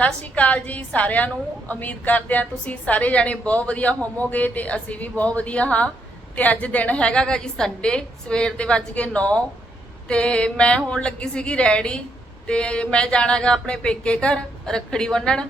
ਸਤਿ ਸ਼੍ਰੀ ਅਕਾਲ ਜੀ ਸਾਰਿਆਂ ਨੂੰ। ਉਮੀਦ ਕਰਦੇ ਆ ਤੁਸੀਂ ਸਾਰੇ ਜਾਣੇ ਬਹੁਤ ਵਧੀਆ ਹੋਵੋਗੇ ਤੇ ਅਸੀਂ ਵੀ ਬਹੁਤ ਵਧੀਆ ਹਾਂ। ਤੇ ਅੱਜ ਦਿਨ ਹੈਗਾਗਾ ਜੀ ਸੰਡੇ ਸਵੇਰ ਦੇ ਵੱਜ ਗਏ 9 ਤੇ ਮੈਂ ਹੁਣ ਲੱਗੀ ਸੀਗੀ ਰੈਡੀ। ਤੇ ਮੈਂ ਜਾਣਾਗਾ ਆਪਣੇ ਪੇਕੇ ਘਰ, ਰੱਖੜੀ ਬੰਨਣ।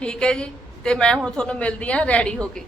ਠੀਕ ਹੈ ਜੀ? ਤੇ ਮੈਂ ਹੁਣ ਤੁਹਾਨੂੰ ਮਿਲਦੀ ਆ ਰੈਡੀ ਹੋ ਕੇ।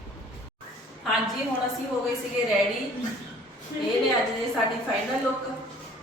ਹਾਂਜੀ, ਹੁਣ ਅਸੀਂ ਹੋ ਗਏ ਸੀਗੇ ਰੈਡੀ। ਇਹ ਨੇ ਅੱਜ ਦੇ ਸਾਡੇ ਫਾਈਨਲ ਲੁੱਕ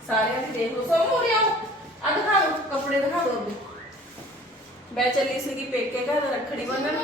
ਸਾਰਿਆਂ ਦੀ ਦੇਖ ਲਓ। ਸਭ ਹੋ ਰਿਹਾ ਆ ਦਿਖਾ ਦਿਓ, ਕੱਪੜੇ ਦਿਖਾ ਦਿਓ ਅੱਗੇ। ਮੈਂ ਚੱਲੀ ਸੀਗੀ ਪੇਕੇ ਘਰ ਰੱਖੜੀ ਬੰਨਣ।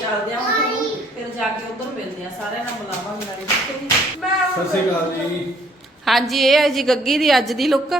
ਚੱਲਦੇ ਆ ਹੁਣ ਫਿਰ ਜਾ ਕੇ ਉਧਰ ਮਿਲਦੇ ਆ ਸਾਰਿਆਂ ਨਾਲ ਮਿਲਾਵਾਂਗੇ ਨਾਲੇ ਠੀਕ ਹੈ ਜੀ? ਸਤਿ ਸ਼੍ਰੀ ਅਕਾਲ ਜੀ। ਹਾਂਜੀ ਇਹ ਹੈ ਜੀ ਗੱਗੀ ਦੀ ਅੱਜ ਦੀ ਲੁੱਕ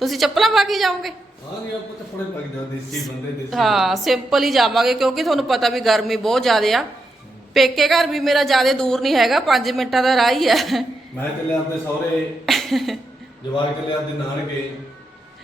ਤੁਸੀਂ ਚੱਪਲਾਂ ਪਾ ਕੇ ਜਾਓਗੇ? ਹਾਂ ਜੀ ਆਪਾਂ ਤਾਂ ਥੋੜੇ ਪੱਕ ਜਾਂਦੇ ਦੇਸੀ ਬੰਦੇ ਦੇਸੀ ਹਾਂ ਸਿੰਪਲ ਹੀ ਜਾਵਾਂਗੇ ਕਿਉਂਕਿ ਤੁਹਾਨੂੰ ਪਤਾ ਵੀ ਗਰਮੀ ਬਹੁਤ ਜ਼ਿਆਦੇ ਆ। ਪੇਕੇ ਘਰ ਵੀ ਮੇਰਾ ਜ਼ਿਆਦੇ ਦੂਰ ਨਹੀਂ ਹੈਗਾ 5 ਮਿੰਟਾਂ ਦਾ ਰਾਹ ਹੀ ਹੈ ਮੈਂ ਚੱਲਿਆ ਆਪਣੇ ਸਹੁਰੇ ਜਵਾਕ ਚੱਲਿਆ ਆਪਣੇ ਨਾਨਕੇ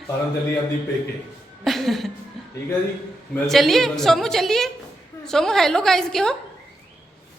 ਤਰਨ ਚੱਲੀ ਆਪਦੀ ਪੇਕੇ। ਠੀਕ ਹੈ ਜੀ। ਮਿਲਦੇ ਚੱਲੀਏ? ਜੁਲਦੇ ਸੋਮੂ ਚੱਲੀਏ? ਸੋਮੂ ਹੈਲੋ ਗਾਇਸ ਕਿਹੋ?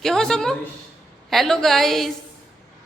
ਕਿਹੋ ਸੋਮੂ? ਹੈਲੋ ਗਾਇਸ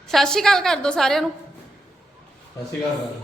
ਸਤਿ ਸ਼੍ਰੀ ਅਕਾਲ ਕਰ ਦੋ ਸਾਰਿਆਂ ਨੂੰ। ਸਤਿ ਸ਼੍ਰੀ ਅਕਾਲ।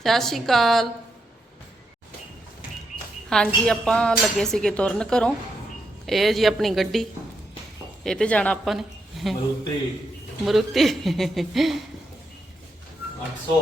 ਸਤਿ ਸ਼੍ਰੀ ਅਕਾਲ। ਹਾਂਜੀ ਆਪਾਂ ਲੱਗੇ ਸੀਗੇ ਤੁਰਨ ਘਰੋਂ। ਇਹ ਜੀ ਆਪਣੀ ਗੱਡੀ। ਇਹ ਤੇ ਜਾਣਾ ਆਪਾਂ ਨੇ। ਮਰੂਤੀ। ਮਰੂਤੀ। 800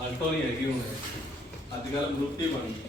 ਆਲਟੋ ਨਹੀਂ ਹੈਗੀ ਹੁਣ। ਅੱਜ ਕੱਲ ਮਰੂਤੀ ਬਣ। ਗਈ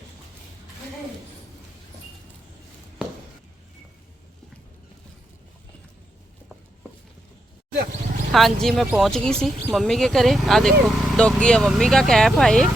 ਹਾਂਜੀ, ਮੈਂ ਪਹੁੰਚ ਗਈ ਸੀ ਮੰਮੀ ਕੇ ਘਰੇ। ਆ ਦੇਖੋ, ਡੌਗੀ ਆ ਮੰਮੀ ਦਾ ਕੈਫ ਆ ਇਹ।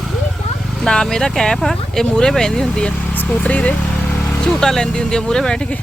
ਨਾਮ ਇਹਦਾ ਕੈਫ ਆ। ਇਹ ਮੂਰੇ ਬੈਠਦੀ ਹੁੰਦੀ ਆ, ਸਕੂਟਰੀ ਦੇ। ਝੂਟਾ ਲੈਂਦੀ ਹੁੰਦੀ ਆ ਮੂਰੇ ਬੈਠ ਕੇ।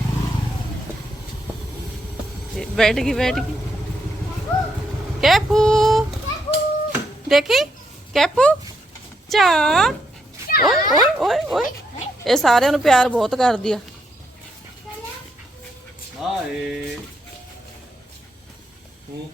ਬੈਠ ਗਈ ਬੈਠ ਗਈ। ਕੈਪੂ! ਦੇਖੀ? ਕੈਪੂ? ਚਾ! ਓਏ ਓਏ ਓਏ ਓਏ। ਇਹ ਸਾਰਿਆਂ ਨੂੰ ਪਿਆਰ ਬਹੁਤ ਕਰਦੀ ਆ। ਹਾਏ। ਹੂੰ।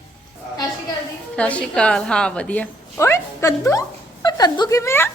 ਸਤਿ ਸ਼੍ਰੀ ਅਕਾਲ ਹਾਂ ਵਧੀਆ। ਓਏ ਕੱਦੂ? ਓ ਕੱਦੂ ਕਿਵੇਂ ਆ?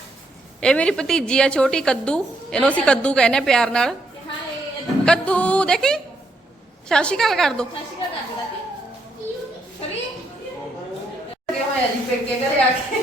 ਇਹ ਮੇਰੀ ਭਤੀਜੀ ਆ ਛੋਟੀ ਕੱਦੂ। ਇਹਨੂੰ ਅਸੀਂ ਕੱਦੂ ਕਹਿੰਦੇ ਆ ਪਿਆਰ ਨਾਲ। ਕੱਦੂ ਦੇਖੀ? ਸਤਿ ਸ਼੍ਰੀ ਅਕਾਲ ਕਰ ਦੋ। ਹੋਇਆ ਜੀ ਪੇਕੇ ਘਰੇ ਆ ਕੇ?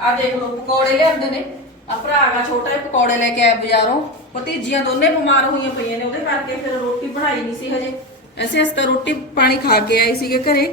ਆ ਦੇਖ ਲਓ ਪਕੌੜੇ ਲਿਆਂਦੇ ਨੇ। ਆ ਭਰਾ ਦਾ ਛੋਟਾ ਜਿਹਾ ਪਕੌੜੇ ਲੈ ਕੇ ਆਇਆ ਬਾਜ਼ਾਰੋਂ। ਭਤੀਜੀਆਂ ਦੋਨੇ ਬਿਮਾਰ ਹੋਈਆਂ ਪਈਆਂ ਨੇ ਉਹਦੇ ਕਰਕੇ ਫਿਰ ਰੋਟੀ ਬਣਾਈ ਨਹੀਂ ਸੀ ਹਜੇ। ਐਸੇ ਅਸ ਤਾਂ ਰੋਟੀ ਪਾਣੀ ਖਾ ਕੇ ਆਏ ਸੀਗੇ ਘਰੇ।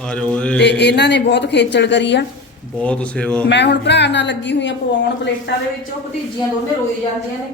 ਆ ਜਾਓ ਤੇ ਇਹਨਾਂ ਨੇ ਬਹੁਤ ਖੇਚਲ ਕਰੀ ਆ। ਬਹੁਤ ਸੇਵਾ ਮੈਂ ਹੁਣ ਭਰਾ ਨਾਲ ਲੱਗੀ ਹੋਈ ਆ ਪਵਾਉਣ ਪਲੇਟਾਂ ਦੇ ਵਿੱਚ ਉਹ ਭਤੀਜੀਆਂ ਦੋਨੇ ਰੋਈ ਜਾਂਦੀਆਂ ਨੇ।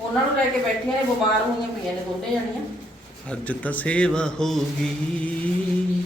ਉਹਨਾਂ ਨੂੰ ਲੈ ਕੇ ਬੈਠੀਆਂ ਨੇ ਬਿਮਾਰ ਹੋਈਆਂ ਪਈਆਂ ਨੇ ਦੋਨੇ ਜਣੀਆਂ। ਅੱਜ ਤਾਂ ਸੇਵਾ ਹੋਗੀ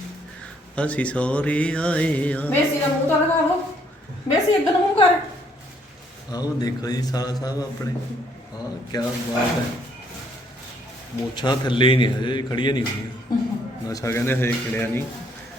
ਅਸੀਂ ਸੋਰੇ ਆਏ ਆ। ਮੇਸੀ ਦਾ ਮੂੰਹ ਤਾਂ ਲਓ। ਮੇਸੀ ਇੱਧਰ ਨੂੰ ਕਰ ਆਓ ਦੇਖੋ ਜੀ ਸਾਲਾ ਸਾਹਿਬ ਆਪਣੇ। ਹਾਂ ਕੀ ਬਾਤ ਹੈ। ਮੋਛਾਂ ਥੱਲੇ ਹੀ ਨਹੀਂ ਹਜੇ ਖੜੀਆਂ ਨਹੀਂ ਹੋਈਆਂ। ਨਸ਼ਾ ਕਹਿੰਦੇ ਹਜੇ ਕਿੜਿਆ ਨਹੀਂ।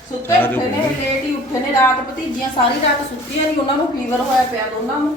ਸੁੱਤੇ ਜਾਓ ਉੱਠੇ ਨੇ ਮੰਮੀ। ਲੇਟ ਹੀ ਉੱਠੇ ਨੇ ਰਾਤ ਭਤੀਜੀਆਂ ਸਾਰੀ ਰਾਤ ਸੁੱਤੀਆਂ ਨਹੀਂ ਉਹਨਾਂ ਨੂੰ ਫੀਵਰ ਹੋਇਆ ਪਿਆ ਦੋਨਾਂ ਨੂੰ।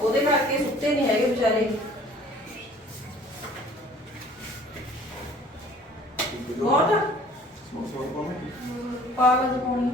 ਉਹਦੇ ਕਰਕੇ ਸੁੱਤੇ ਨਹੀਂ ਹੈਗੇ ਵਿਚਾਰੇ। ਬਹੁਤ। ਪਾਗਲ ਪਾਉਣੀ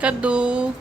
ਕੱਦੂ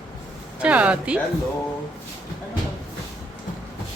ਚਾਤੀ ਹੈਲੋ।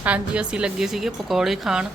ਹਾਂਜੀ ਅਸੀਂ ਲੱਗੇ ਸੀਗੇ ਪਕੌੜੇ ਖਾਣ।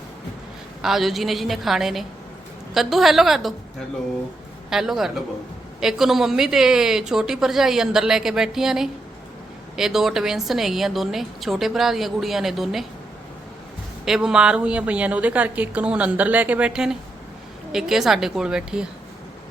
ਆਜੋ ਜਿਹਨੇ ਜਿਹਨੇ ਖਾਣੇ ਨੇ। ਕੱਦੂ ਹੈਲੋ ਕਰ ਦੋ। ਹੈਲੋ। ਹੈਲੋ ਕਰ ਦੋ। ਇੱਕ ਨੂੰ ਮੰਮੀ ਤੇ ਛੋਟੀ ਭਰਜਾਈ ਅੰਦਰ ਲੈ ਕੇ ਬੈਠੀਆਂ ਨੇ। ਇਹ ਦੋ ਟਵਿੰਸ ਨੇਗੀਆਂ ਦੋਨੇ ਛੋਟੇ ਭਰਾ ਦੀਆਂ ਕੁੜੀਆਂ ਨੇ ਦੋਨੇ। ਇਹ ਬਿਮਾਰ ਹੋਈਆਂ ਪਈਆਂ ਨੇ ਉਹਦੇ ਕਰਕੇ ਇੱਕ ਨੂੰ ਹੁਣ ਅੰਦਰ ਲੈ ਕੇ ਬੈਠੇ ਨੇ। ਇੱਕ ਇਹ ਸਾਡੇ ਕੋਲ ਬੈਠੀ ਆ।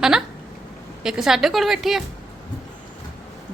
ਹਨਾ? ਇੱਕ ਸਾਡੇ ਕੋਲ ਬੈਠੀ ਆ?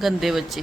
ਗੰਦੇ ਬੱਚੇ।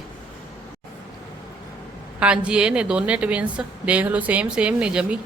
ਹਾਂਜੀ ਇਹ ਨੇ ਦੋਨੇ ਟਵਿੰਸ ਦੇਖ ਲਓ ਸੇਮ ਸੇਮ ਨੇ ਜਮੀ।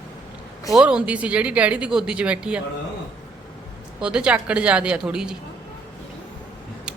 ਉਹ ਰੋਂਦੀ ਸੀ ਜਿਹੜੀ ਡੈਡੀ ਦੀ ਗੋਦੀ 'ਚ ਬੈਠੀ ਆ। ਉਹਦੇ ਚ ਆਕੜ ਜ਼ਿਆਦੇ ਆ ਥੋੜੀ ਜੀ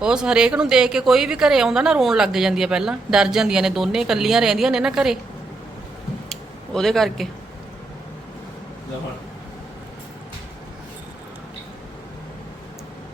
ਉਸ ਹਰੇਕ ਨੂੰ ਦੇਖ ਕੇ ਕੋਈ ਵੀ ਘਰੇ ਆਉਂਦਾ ਨਾ ਰੋਣ ਲੱਗ ਜਾਂਦੀ ਆ ਪਹਿਲਾਂ। ਡਰ ਜਾਂਦੀਆਂ ਨੇ ਦੋਨੇ ਇਕੱਲੀਆਂ ਰਹਿੰਦੀਆਂ ਨੇ ਨਾ ਘਰੇ। ਉਹਦੇ ਕਰਕੇ।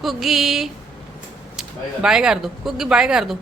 ਕੁੱਗੀ। ਬਾਏ ਕਰ। ਦੋ। ਕੁੱਗੀ ਬਾਏ ਕਰ ਦੋ।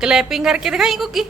ਕਲੈਪਿੰਗ ਕਰਕੇ ਦਿਖਾਈ ਕੁੱਗੀ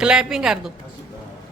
ਕਲੈਪਿੰਗ ਕਰ ਦੋ।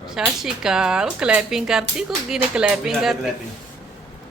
ਸਤਿ ਸ਼੍ਰੀ ਅਕਾਲ ਕਲੈਪਿੰਗ ਕਰਤੀ ਕੁੱਗੀ ਨੇ ਕਲੈਪਿੰਗ ਕਰਤੀ।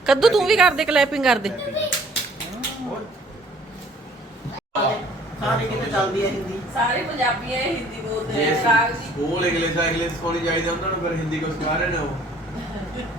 ਕੱਦੂ ਤੂੰ ਵੀ ਕਰ ਦੇ ਕਲੈਪਿੰਗ ਕਰ ਦੇ। ਸਾਰੇ ਕਿਤੇ ਚੱਲਦੀ ਹੈ ਹਿੰਦੀ? ਸਾਰੇ ਪੰਜਾਬੀ ਇਹ ਹਿੰਦੀ ਬੋਲਦੇ ਆ ਰਾਗ ਦੀ ਸਕੂਲ ਇੰਗਲਿਸ਼ ਆ ਇੰਗਲਿਸ਼ ਸਿਖਾਉਣੀ ਚਾਹੀਦੀ ਉਹਨਾਂ ਨੂੰ ਫਿਰ ਹਿੰਦੀ ਕੋ ਸਿਖਾ ਰਹੇ ਨੇ ਉਹ।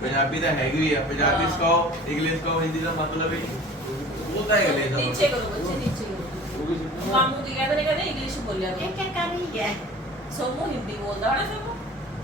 ਪੰਜਾਬੀ ਤਾਂ ਹੈਗੀ ਹੀ ਆ ਪੰਜਾਬੀ ਸਿਖਾਓ ਇੰਗਲਿਸ਼ ਸਿਖਾਓ ਹਿੰਦੀ ਦਾ ਮਤਲਬ ਹੀ ਉਹ ਤਾਂ ਅਗਲੇ ਦਾ ਨੀਚੇ ਕਰੋ ਬੱਚੇ ਮਾਮੂ ਜੀ ਕਹਿੰਦੇ ਨੇ? ਕਹਿੰਦੇ ਇੰਗਲਿਸ਼ ਬੋਲਿਆ ਤੂੰ ਇਹ ਕੀ ਕਰ ਰਹੀ ਹੈ ਸੋਮੂ ਹਿੰਦੀ ਬੋਲਦਾ ਹਣਾ ਸੋਮੂ?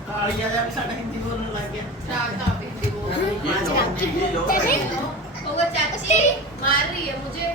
ਕਾਲੀਆ ਦਾ ਵੀ ਸਾਡਾ ਹਿੰਦੀ ਬੋਲਣ ਲੱਗ ਗਿਆ। ਰਾਤ ਦਾ ਹਿੰਦੀ ਬੋਲ ਰਹੀ ਹੈ। ਉਹ ਚਾਚੀ ਮਾਰ ਰਹੀ ਹੈ ਮੁਝੇ।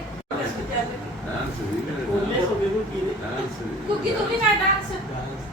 ਡਾਂਸ ਵੀ ਮੇਰੇ ਉਹਨੇ ਸੋਵੇ ਨੂੰ? ਕੀ ਡਾਂਸ ਕੁਕੀ ਤੂੰ ਵੀ ਕਰ ਡਾਂਸ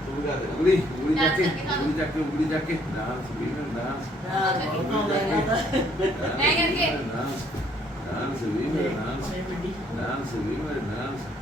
ਤੂੰ ਕਰ ਉਗੜੀ ਉਗੜੀ ਜਾ ਕੇ ਉਗੜੀ ਜਾ ਕੇ ਉਗੜੀ ਜਾ ਕੇ ਡਾਂਸ ਵੀ ਮੇਰੇ ਡਾਂਸ ਮੈਂ ਕਹਿੰਦੀ ਨਾਮ ਸਵੀ ਮੇਰੇ ਨਾਮ ਸੇ ਵੱਡੀ ਨਾਮ ਸਵੀ ਮੇਰੇ ਨਾਮ ਸੇ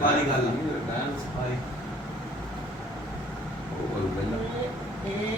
ਪਾਰੀ ਗੱਲ ਡਾਂਸ ਪਾਰੀ ਉਹ ਬੋਲ ਬੈਲਾ ਇਹ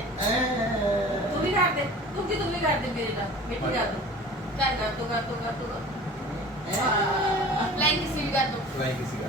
ਤੂੰ ਵੀ ਕਰ ਦੇ ਤੂੰ ਕੀ ਤੂੰ ਵੀ ਕਰ ਦੇ ਮੇਰੇ ਨਾਲ ਬੇਟੀ ਜਾ ट्राई किसी का?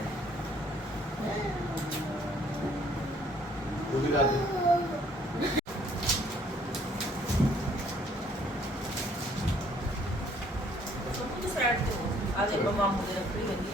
वो भी डाल आज एक मम्मा मुझे रखड़ी बनी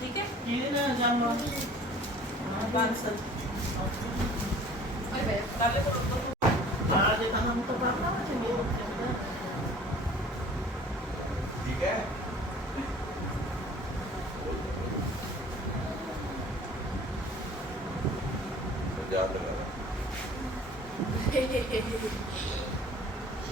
ठीक है? ये ना जामा पाँच सौ अरे भैया कर ले तो हाँ देखा ना मुझे पढ़ना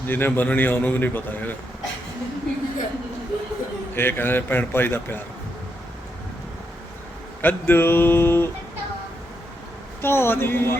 ਜਿਹਨੇ ਬੰਨਣੀ ਆ, ਉਹਨੂੰ ਵੀ ਨਹੀਂ ਪਤਾ ਹੈਗਾ। ਇਹ ਕਹਿੰਦੇ ਭੈਣ ਭਾਈ ਦਾ ਪਿਆਰ। ਕੱਦੂ। ਤਾਦੀ ਕੱਦੋ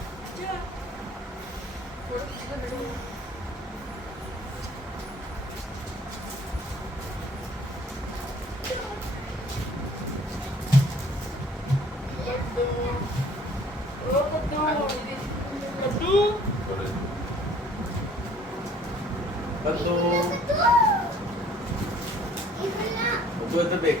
ਦੇਖ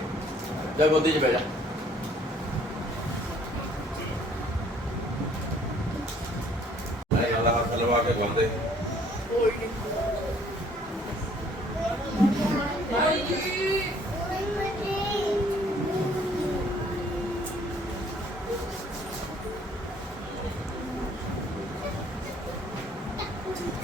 ਜਾ ਗੋਦੀ 'ਚ ਬਹਿ ਜਾ ਨਹੀਂ ਅੱਲਾ ਹੱਥ ਲਵਾ ਕੇ ਬੰਦੇ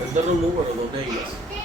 ਇੱਧਰ ਨੂੰ ਮੂੰਹ ਕਰੋ ਦੋ ਹੀ ਬਸ ਗੱਟ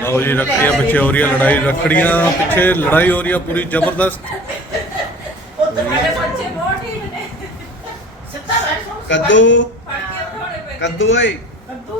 ਲਓ ਜੀ ਰੱਖੜੀਆਂ ਪਿੱਛੇ ਹੋ ਰਹੀ ਹੈ ਲੜਾਈ ਰੱਖੜੀਆਂ ਪਿੱਛੇ ਲੜਾਈ ਹੋ ਰਹੀ ਹੈ ਪੂਰੀ ਜ਼ਬਰਦਸਤ। ਕੱਦੂ। ਫੜ ਕੇ ਥੋੜੇ ਪੈ ਕੱਦੂ ਓਏ। ਕੱਦੂ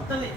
ਉਤਲੇ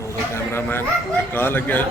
ਉਹਦਾ ਕੈਮਰਾਮੈਨ ਕਾ ਲੱਗਿਆ?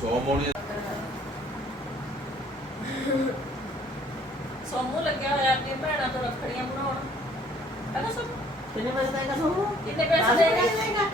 ਸੌ ਮੋਣੀ ਸੋਮੂ ਲੱਗਿਆ ਹੋਇਆ ਆਪਣੀ ਭੈਣਾਂ ਤੋਂ ਰੱਖੜੀਆਂ ਬਣਾਉਣ। ਕਹਿੰਦਾ ਸੋ ਕਿੰਨੇ ਵਜੇ ਤੱਕ ਸੋ ਕਿੰਨੇ ਪੈਸੇ ਦੇਗਾ?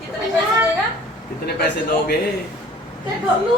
ਕਿੰਨੇ ਪੈਸੇ ਦੇਗਾ? ਕਿਤਨੇ ਪੈਸੇ ਦੋਗੇ? ਤੇ ਢੋਲੂ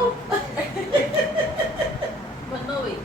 ਬੰਨੋ ਵੀ।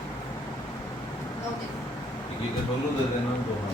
ਕੀ ਕਿ ਤੁਹਾਨੂੰ ਦੇ ਦੇਣਾ ਦੋਹਾਂ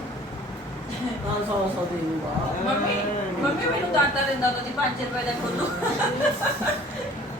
ਹਾਂ ਸੌ ਸੌ ਦੇ ਦੂਗਾ। ਮੰਮੀ ਮੰਮੀ ਮੈਨੂੰ ਦਾਤਾ ਦਿੰਦਾ ਤਾਂ ਜੀ 5 ਰੁਪਏ ਦਾ ਖੋਲੂ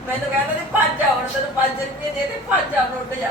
ਮੈਂ ਤਾਂ ਕਹਿੰਦਾ ਸੀ 5 ਆਉਣ ਤੈਨੂੰ 5 ਰੁਪਏ ਦੇ ਦੇ 5 ਆਉਣ ਉੱਡ ਜਾ।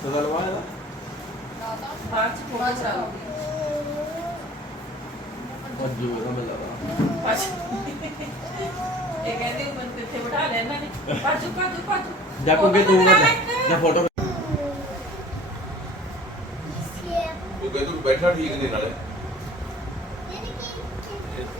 ਹੱਥ ਦਾ ਲਵਾ ਇਹਦਾ? ਬਾਅਦ ਚ ਥੋੜਾ ਚਲਾਉਂਗੀ ਅੱਜੂ ਇਹਦਾ ਮੈਂ ਲਗਾ ਪਾਛ ਇਹ ਕਹਿੰਦੇ ਮਨ ਕਿੱਥੇ ਬਿਠਾ ਲੈ ਇਹਨਾਂ ਨੇ। ਪਾਜੂ ਪਾਜੂ ਪਾਜੂ ਜਾ ਕੁੰਗੇ ਤੂੰ ਨਾ ਜਾ ਫੋਟੋ ਉਹ ਕਹਿੰਦਾ ਤੂੰ ਬੈਠਾ ਠੀਕ ਨਹੀਂ ਨਾਲੇ।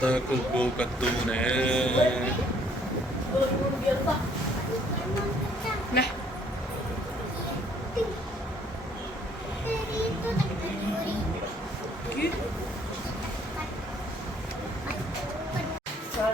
ਤਾਂ ਕੁੱਗੂ ਕੱਦੂ ਨੇ।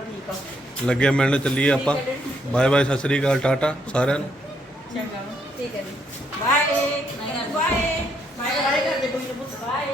ਠੀਕ ਆ। ਲੱਗੇ ਮਿਲਣ ਚੱਲੀਏ ਆਪਾਂ। ਬਾਏ ਬਾਏ ਸਤਿ ਸ੍ਰੀ ਅਕਾਲ ਟਾਟਾ ਸਾਰਿਆਂ ਨੂੰ। ਚੰਗਾ ਠੀਕ ਹੈ ਜੀ। ਬਾਏ। ਬਾਏ। ਬਾਏ ਬਾਏ ਕਰਦੇ ਕੋਈ ਪੁੱਤ ਬਾਏ।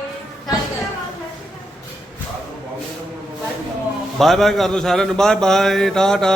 ਬਾਏ ਬਾਏ ਕਰ ਦੋ ਸਾਰਿਆਂ ਨੂੰ। Bye bye ta ta.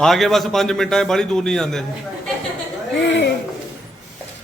ਆ ਕੇ ਬਸ 5 ਮਿੰਟਾਂ 'ਚ ਬੜੀ ਦੂਰ ਨਹੀਂ ਜਾਂਦੇ।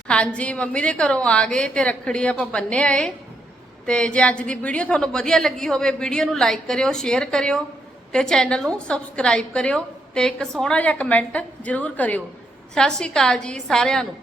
ਹਾਂਜੀ ਮੰਮੀ ਦੇ ਘਰੋਂ ਆ ਗਏ ਤੇ ਰੱਖੜੀ ਆਪਾਂ ਬੰਨੇ ਆਏ। ਤੇ ਜੇ ਅੱਜ ਦੀ ਵੀਡੀਓ ਤੁਹਾਨੂੰ ਵਧੀਆ ਲੱਗੀ ਹੋਵੇ, ਵੀਡੀਓ ਨੂੰ ਲਾਈਕ ਕਰਿਓ ਸ਼ੇਅਰ ਕਰਿਓ ਤੇ ਚੈਨਲ ਨੂੰ ਸਬਸਕ੍ਰਾਈਬ ਕਰਿਓ ਤੇ ਇੱਕ ਸੋਹਣਾ ਜਿਹਾ ਕਮੈਂਟ ਜ਼ਰੂਰ ਕਰਿਓ। ਸਤਿ ਸ਼੍ਰੀ ਅਕਾਲ ਜੀ ਸਾਰਿਆਂ ਨੂੰ।